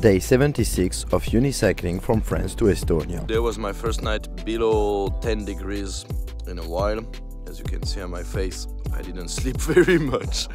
Day 76 of unicycling from France to Estonia. There was my first night below 10 degrees in a while. As you can see on my face, I didn't sleep very much.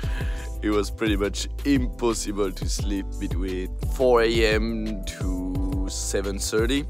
It was pretty much impossible to sleep between 4 a.m. to 7.30.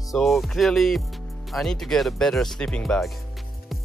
So clearly I need to get a better sleeping bag.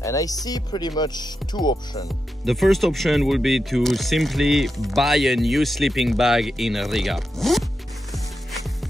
And I see pretty much two options. The first option will be to simply buy a new sleeping bag in Riga.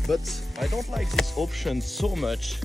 But I don't like this option so much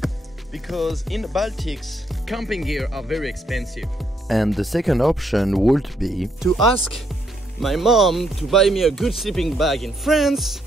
because in the Baltics, camping gear are very expensive. And the second option would be To ask my mom to buy me a good sleeping bag in France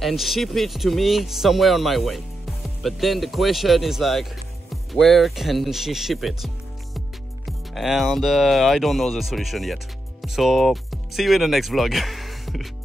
and ship it to me somewhere on my way. But then the question is like, where can she ship it? And uh, I don't know the solution yet. So see you in the next vlog.